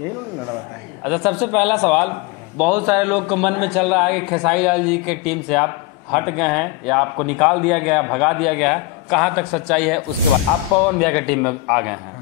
यही है। अच्छा सबसे पहला सवाल बहुत सारे लोग के मन में चल रहा है कि खेसारी लाल जी के टीम से आप हट गए हैं या आपको निकाल दिया गया है, भगा दिया गया है कहाँ तक सच्चाई है उसके बाद आप पवन भैया के टीम में आ गए हैं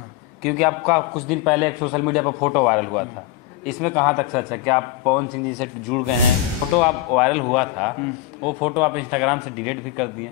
क्योंकि आपका कुछ दिन पहले एक सोशल मीडिया पर फ़ोटो वायरल हुआ था। इसमें कहाँ तक सच है? कि आप पवन सिंह जी से जुड़ गए हैं? फ़ोटो आप वायरल हुआ था वो फ़ोटो आप इंस्टाग्राम से डिलीट भी कर दिए।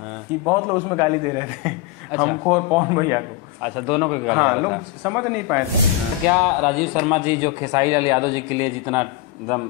हाँ। कि बहुत लोग उसमें गाली दे रहे थे अच्छा। हमको और पवन भैया को। अच्छा दोनों को हाँ लोग समझ नहीं पाए थे। क्या राजीव शर्मा जी जो खेसारी लाल यादव जी के लिए जितना एकदम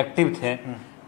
एक्टिव थे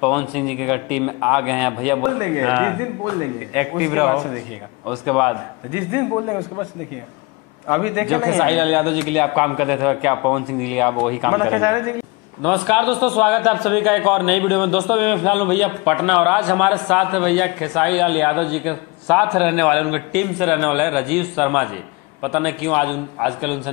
पवन सिंह जी के अगर टीम में आ गए हैं भैया बोल देंगे हाँ, जिस दिन बोल देंगे एक्टिव उसके बाद रहो देखिएगा। उसके बाद। जिस दिन बोल देंगे उसके बाद देखिएगा अभी देखे जो खेसारी लाल यादव जी के लिए आप काम करते थे क्या पवन सिंह जी के लिए आप वही काम मतलब करेंगे? नमस्कार दोस्तों स्वागत है आप सभी का एक और नई वीडियो में। दोस्तों मैं फ़िलहाल हूँ भैया पटना और आज हमारे साथ है भैया खेसारी लाल यादव जी के साथ रहने वाले उनके टीम से रहने वाले राजीव शर्मा जी। पता नहीं क्यों आज उन, आजकल उनसे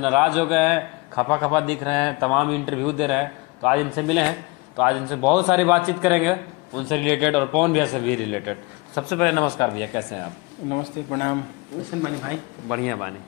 नाराज़ हो गए हैं। खफा खपा दिख रहे हैं तमाम इंटरव्यू दे रहे हैं। तो आज इनसे मिले हैं तो आज इनसे बहुत सारी बातचीत करेंगे। उनसे रिलेटेड और पवन भैया से भी रिलेटेड सबसे पहले नमस्कार भैया कैसे हैं आप? नमस्ते प्रणाम। बानी भाई। बढ़िया बानी।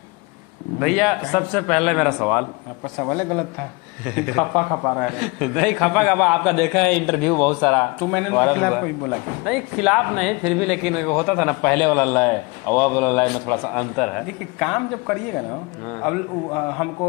भैया सबसे पहले मेरा सवाल। आपका सवाल ही गलत था। खपा खपा रहा है। नहीं खफा खफा आपका देखा है इंटरव्यू बहुत सारा। तो मैंने खिलाफ कोई बोला नहीं खिलाफ नहीं फिर भी लेकिन होता था ना पहले वाला लय और वाला लय में थोड़ा सा अंतर है। देखिए काम जब करिएगा ना हाँ। अब हमको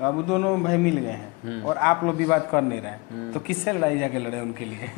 अब दोनों भाई मिल गए हम्म। हैं और आप लोग विवाद कर नहीं रहे हैं। तो किससे लड़ाई जाके लड़े उनके लिए?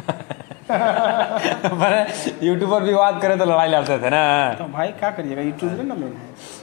पर यूट्यूबर विवाद करे तो लड़ाई लड़ते थे ना। तो भाई क्या करिएगा यूट्यूब ना मेन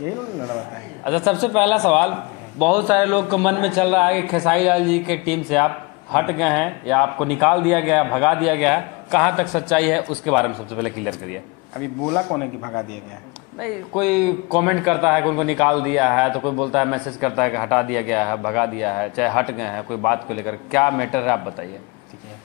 यही लोग लड़वाता है। अच्छा सबसे पहला सवाल बहुत सारे लोग के मन में चल रहा है कि खेसारी लाल जी के टीम से आप हट गए हैं या आपको निकाल दिया गया है, भगा दिया गया है। कहाँ तक सच्चाई है उसके बारे में सबसे पहले क्लियर करिए। अभी बोला कौन है कि भगा दिया गया है? नहीं। कोई कमेंट करता है कि उनको निकाल दिया है तो कोई बोलता है मैसेज करता है कि हटा दिया गया है भगा दिया है चाहे हट गए हैं कोई बात को लेकर। क्या मैटर है आप बताइए। ठीक है।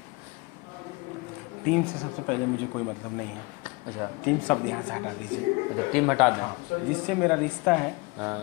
टीम से सबसे पहले मुझे कोई मतलब नहीं है। अच्छा। टीम शब्द यहाँ से हटा दीजिए। अच्छा टीम हटा दें। जिससे मेरा रिश्ता है हाँ,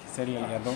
खेसरी लाल यादव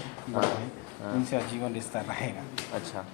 उनसे आजीवन रिश्ता रहेगा। अच्छा।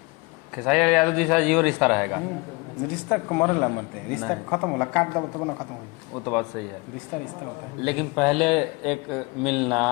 खेसारी लाल यादव जी से जीवन रिश्ता रहेगा। रिश्ता मरला मरते हैं रिश्ता खत्म होला काट दो तब ना खत्म हो वो तो बात सही है। रिश्ता रिश्ता होता है। लेकिन पहले एक मिलना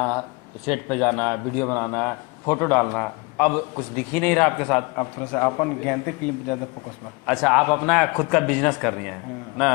सेट पे जाना वीडियो बनाना फ़ोटो डालना अब कुछ दिख ही नहीं रहा आपके साथ। अब थोड़ा सा अपन ज्ञानते फ़िल्म पे ज़्यादा फोकस बा अच्छा आप अपना खुद का बिज़नेस कर रही हैं ना?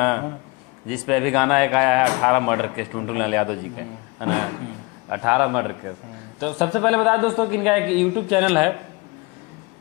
जिस पे अभी गाना एक आया है अठारह मर्डर केस टुनटुन लाल यादव जी के है। ना? अठारह मर्डर केस तो सबसे पहले बताया दोस्तों कि इनका एक यूट्यूब चैनल है।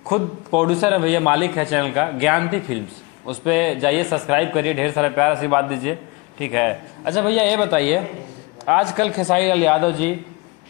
खुद प्रोड्यूसर है भैया मालिक है चैनल का ज्ञानती फिल्म्स उस पर जाइए सब्सक्राइब करिए ढेर सारा प्यार बात दीजिए। ठीक है। अच्छा भैया ये बताइए आजकल खेसारी लाल यादव जी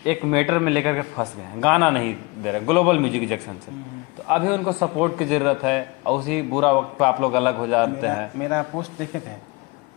एक मैटर में लेकर के फंस गए हैं गाना नहीं दे रहे ग्लोबल म्यूज़िक जंक्शन से। तो अभी उनको सपोर्ट की ज़रूरत है और उसी बुरा वक्त पे आप लोग अलग हो जाते हैं। मेरा पोस्ट देखे थे?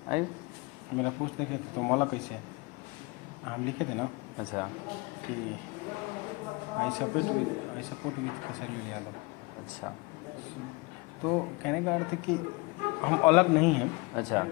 आई? मेरा पोस्ट देखे थे तो मौला कैसे? हम लिखे थे ना? अच्छा। कि I support I support with Khesari Lal Yadav. अच्छा। तो कहने का अर्थ है कि हम अलग नहीं हैं। अच्छा।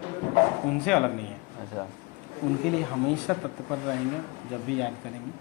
उनसे अलग नहीं है। अच्छा। उनके लिए हमेशा तत्पर रहेंगे जब भी याद करेंगे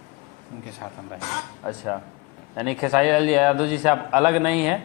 उनके साथ हम रहेंगे। अच्छा। यानी खेसारी लाल यादव जी से आप अलग नहीं है?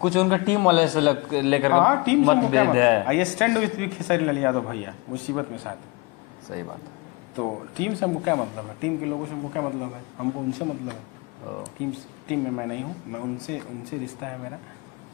कुछ उनका टीम वाले से लेकर हाँ टीम मतभेद? है। आई स्टैंड विथ भी खेसारी लाल यादव भैया मुसीबत में साथ। सही बात। है तो टीम से हमको क्या मतलब है। टीम के लोगों से हमको क्या मतलब है। हमको उनसे मतलब है। टीम टीम में मैं नहीं हूँ। मैं उनसे उनसे रिश्ता है मेरा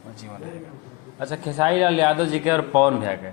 और जीवन रहेगा अच्छा खेसारी लाल यादव जी के और पवन भैया के।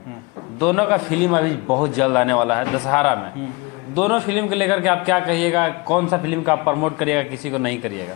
दोनों का फ़िल्म अभी बहुत जल्द आने वाला है दशहरा में। दोनों फ़िल्म को लेकर के आप क्या कहिएगा? कौन सा फ़िल्म का आप प्रमोट करिएगा किसी को नहीं करिएगा?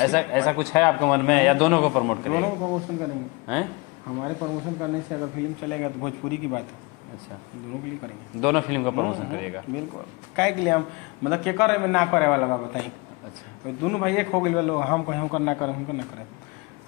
ऐसा ऐसा कुछ है आपके मन में या दोनों को प्रमोट दोनों को प्रमोशन करेंगे। हैं? हमारे प्रमोशन करने से अगर फ़िल्म चलेगा तो भोजपुरी की बात है। अच्छा। दोनों के लिए करेंगे। दोनों फ़िल्म का प्रमोशन करिएगा? बिल्कुल। काय के लिए हम मतलब के करे में ना करे वाला बा बताई अच्छा। तो दोनों भाई एक हो गए लोग हम कहें हम कर ना करें हमको ना करें।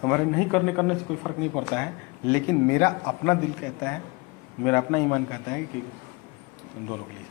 हमारे नहीं करने करने से कोई फ़र्क नहीं पड़ता है। लेकिन मेरा अपना दिल कहता है मेरा अपना ईमान कहता है कि दोनों के लिए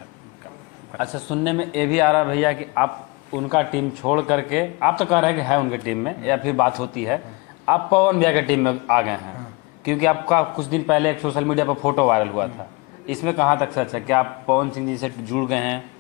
अच्छा सुनने में ये भी आ रहा है भैया कि आप उनका टीम छोड़ करके आप तो कह रहे हैं कि है उनके टीम में या फिर बात होती है आप पवन भैया के टीम में आ गए हैं क्योंकि आपका कुछ दिन पहले एक सोशल मीडिया पर फ़ोटो वायरल हुआ था। इसमें कहाँ तक सच है? कि आप पवन सिंह जी से जुड़ गए हैं?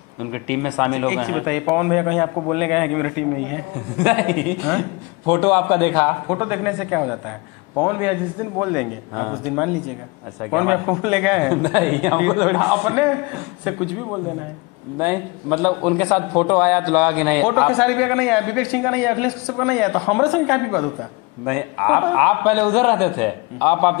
उनके टीम में शामिल हो गए हैं? बताइए पवन भैया कहीं आपको बोलने गए हैं कि मेरी टीम में ही? है? नहीं फ़ोटो आपका देखा? फ़ोटो देखने से क्या हो जाता है? पवन भैया जिस दिन बोल देंगे हाँ। आप उस दिन मान लीजिएगा। अच्छा, पवन भैया आपको बोलने गए नहीं हमको अपने से कुछ भी बोल देना है। नहीं मतलब उनके साथ फ़ोटो आया तो लगा कि नहीं फ़ोटो आप, खेसारी भैया का नहीं आया विवेक सिंह का नहीं आया अखिलेश का नहीं आया तो हमारे संग क्या विवाद होता? नहीं आप आप पहले उधर रहते थे आप आप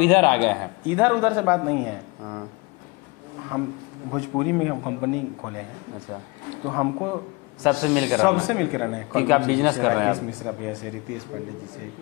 इधर आ गए हैं। इधर उधर से बात नहीं है। हाँ, हम भोजपुरी में हम कंपनी खोले हैं। अच्छा। तो हमको सबसे मिलकर सबसे मिलकर रहना है। क्योंकि आप business कर रहे हैं। मिश्रा भैया से रितेश पांडे जी से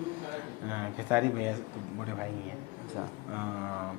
खेसारी भैया तो बड़े भाई ही। हैं अच्छा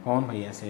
पवन भैया से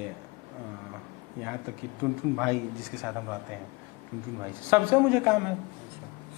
यहाँ तक कि टुनटुन भाई जिसके साथ हम रहते हैं। टुनटुन भाई से। सबसे मुझे काम है।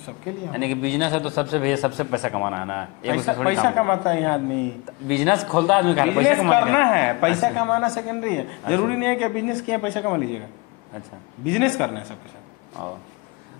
सबके लिए यानी कि बिज़नेस है तो सबसे भैया सबसे पैसा कमाना आना है ना? पैसा पैसा कमाता है यहाँ आदमी। बिज़नेस खोलता है आदमी पैसा करना है। पैसा कमाना सेकेंडरी है। ज़रूरी नहीं है कि बिज़नेस किया पैसा कमा लीजिएगा। अच्छा। बिज़नेस करना है सबके साथ।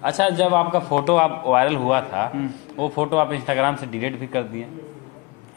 अच्छा जब आपका फ़ोटो आप वायरल हुआ था हम्म। वो फ़ोटो आप इंस्टाग्राम से डिलीट भी कर दिए?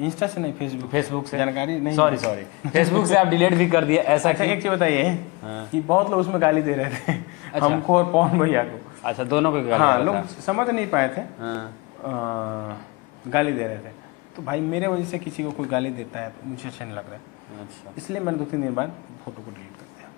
इंस्टा से नहीं फेसबुक फेसबुक से। जानकारी नहीं सॉरी सॉरी फेसबुक से आप डिलीट भी कर दिया ऐसा अच्छा एक चीज़ बताइए हाँ। कि बहुत लोग उसमें गाली दे रहे थे। अच्छा। हमको और पवन भैया को। अच्छा दोनों को गाली हाँ लोग समझ नहीं पाए थे। हाँ, अ, गाली दे रहे थे। तो भाई मेरे वजह से किसी को कोई गाली देता है तो मुझे अच्छा नहीं लग रहा है। अच्छा। इसलिए मैंने दो तीन दिन बाद फ़ोटो को डिलीट कर दिया।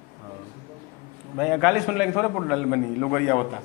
भैया गाली सुनने लगे थोड़े फ़ोटो डाल बनी लोगरिया होता।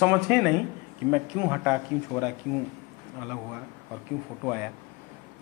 समझे नहीं कि मैं क्यों हटा क्यों छोड़ा क्यों अलग हुआ और क्यों फ़ोटो आया।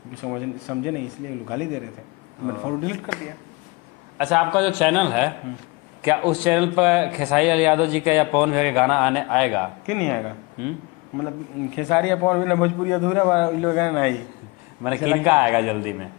क्योंकि समझ समझे नहीं इसलिए लोग गाली दे रहे थे। तो मैंने फ़ोटो डिलीट कर दिया। अच्छा आपका जो चैनल है हम्म। क्या उस चैनल पर खेसारी लाल यादव जी का या पवन भैया का गाना आने आएगा? क्यों नहीं आएगा? हम्म? मतलब खेसारी या पवन भैया भोजपुरी अधूरा वाला गाना आई मैंने किनका आएगा जल्दी में?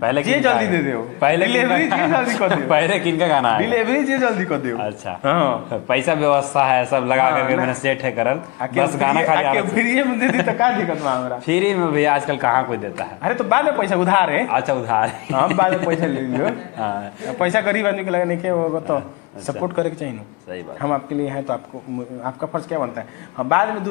पहले जे जल्दी? दे दियो। पहले किनका- जे जल्दी कर दियो। पहले किनका गाना आएगा डिलीवरी जे जल्दी कर दियो। अच्छा। हाँ। पैसा व्यवस्था है सब लगा हाँ, करके मैंने सेट है करल। बस गाना खाली आके फ्री में दे दी तो का दिक्कत बा हमरा। फ्री में भी आजकल कहाँ कोई देता है? अरे तो बाद में पैसा उधार है। अच्छा उधार हम बाद में पैसा ले लियो। हाँ। पैसा गरीब आदमी के लगा नहीं के होगा तो सपोर्ट करे के चाहिए सही बात। हम आपके लिए हैं तो आपको आपका फ़र्ज़ क्या बनता है? हम बाद में दो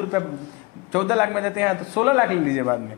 रुपये चौदह लाख में देते हैं तो सोलह लाख ले लीजिए बाद में।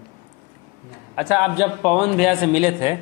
अच्छा आप जब पवन भैया से मिले थे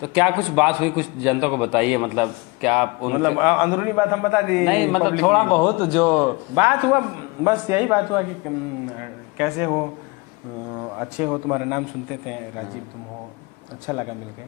तो क्या कुछ बात हुई? कुछ जनता को बताइए मतलब क्या आप मतलब अंदरूनी बात हम बता दी नहीं मतलब थोड़ा बहुत जो बात हुआ बस यही बात हुआ कि कैसे हो? अच्छे हो तुम्हारा नाम सुनते थे राजीव तुम हो अच्छा लगा मिलके।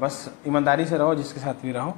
बस ईमानदारी से रहो जिसके साथ भी रहो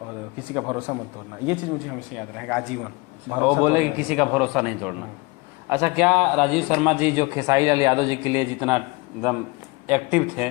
और किसी का भरोसा मत तोड़ना। ये चीज़ मुझे हमेशा याद रहेगा आजीवन। वो बोले कि किसी का भरोसा नहीं तोड़ना। अच्छा क्या राजीव शर्मा जी जो खेसारी लाल यादव जी के लिए जितना एकदम एक्टिव थे।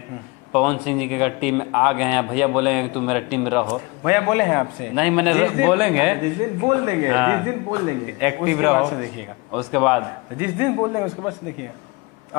पवन सिंह जी के अगर टीम में आ गए हैं भैया बोलेंगे कि तुम मेरे टीम में रहो। भैया बोले हैं आपसे। नहीं, मैंने जिस दिन- बोलेंगे। जिस दिन बोल देंगे हाँ। जिस दिन बोल देंगे एक्टिव रहो। देखिएगा। उसके बाद। जिस दिन बोल देंगे उसके बाद देखिएगा।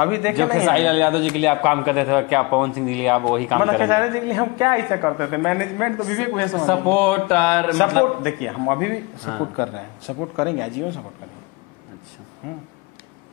अभी देखे खेसारी लाल यादव जी के लिए आप काम करते थे क्या पवन सिंह जी के लिए आप वही काम मतलब करेंगे? खेसारी जी के लिए हम क्या ऐसा करते थे? मैनेजमेंट तो विवेक भैया सपोर्ट और मतलब सपोर्ट देखिए हम अभी भी सपोर्ट कर रहे हैं। सपोर्ट करेंगे आजीवन सपोर्ट करेंगे। अच्छा। हम्म।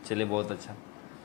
चलिए बहुत अच्छा।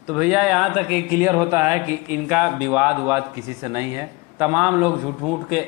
तो भैया यहाँ तक ये क्लियर होता है कि इनका विवाद विवाद किसी से नहीं है। तमाम लोग झूठ मूठ के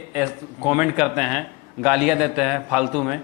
कमेंट करते हैं गालियाँ देते हैं फालतू में।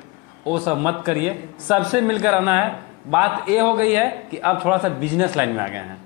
वो सब मत करिए। सबसे मिलकर आना है। बात ये हो गई है कि अब थोड़ा सा बिज़नेस लाइन में आ गए हैं।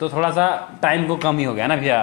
तो थोड़ा सा टाइम को कम ही हो गया ना भैया?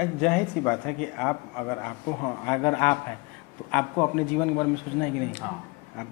ज़ाहिर सी बात है कि आप अगर आपको हाँ अगर आप हैं तो आपको अपने जीवन के बारे में सोचना है कि नहीं? हाँ। आप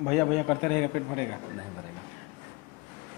भैया भैया करते रहेगा पेट भरेगा। नहीं भरेगा।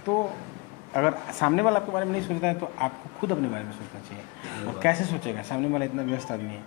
तो अगर सामने वाला आपके बारे में नहीं सोचता है तो आपको खुद अपने बारे में सोचना चाहिए। और कैसे सोचेगा? सामने वाला इतना व्यस्त आदमी है।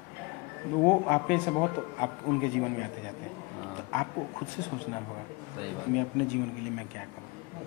तो वो आपके से बहुत आप उनके जीवन में आते जाते हैं। तो आपको खुद से सोचना होगा मैं अपने जीवन के लिए मैं क्या करूँ?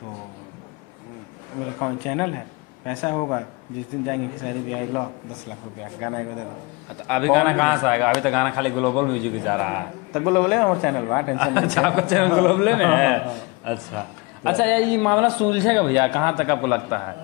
तो हम्म, मेरा कौन चैनल है। पैसा होगा जिस दिन जाएँगे खेसारी भी आई लो दस लाख रुपया गाना एगो दे दो। तो अभी गाना कहाँ से आएगा? अभी तो गाना खाली ग्लोबल म्यूज़िक जा रहा है। तब बोलो बोले हमारे चैनल बा टेंशन अच्छा आपका चैनल ग्लोबल में है। अच्छा। अच्छा यार ये मामला सुलझेगा भैया कहाँ तक आपको लगता है?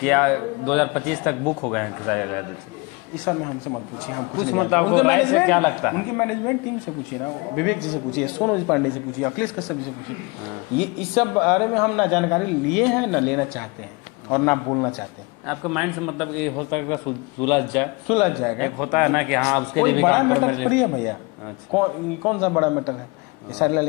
कि यार 2025 तक बुक हो गए हैं खेसारी यादव इस सब में हमसे मत पूछिए हम कुछ मतलब आपको उनके राय से क्या लगता है? उनकी मैनेजमेंट टीम से पूछिए ना विवेक जी से पूछिए सोनू जी पांडे से पूछिए अखिलेश कश्यप जी से पूछिए। ये इस सब बारे में हम ना जानकारी लिए हैं ना लेना चाहते हैं और ना बोलना चाहते हैं। आपके माइंड से मतलब ये हो सकता है सुलझ जाए। सुलझ जाएगा एक होता है ना कि हाँ उसके लिए बड़ा मैटर है भैया। अच्छा। कौन कौन सा बड़ा मैटर है? ये सारीलाल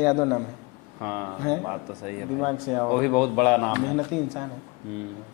यादव नाम है। हाँ है? बात तो सही है दिमाग से वो भी बहुत बड़ा नाम मेहनती इंसान है। हम्म।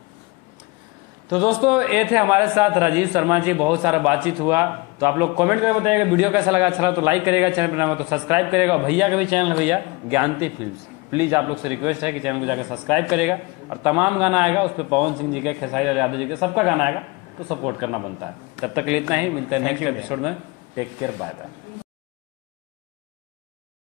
तो दोस्तों ये थे हमारे साथ राजीव शर्मा जी बहुत सारा बातचीत हुआ। तो आप लोग कमेंट करके बताइएगा वीडियो कैसा लगा अच्छा लगा तो लाइक करेगा चैनल पर हो तो सब्सक्राइब करेगा और भैया का भी चैनल है भैया ज्ञानती फिल्म्स प्लीज़ आप लोग से रिक्वेस्ट है कि चैनल को जाकर सब्सक्राइब करेगा और तमाम गाना आएगा उस पर पवन सिंह जी का खेसारी लाल यादव जी का सबका गाना आएगा तो सपोर्ट करना बनता है। तब तक के लिए इतना ही मिलता है नेक्स्ट एपिसोड में। Take care bye bye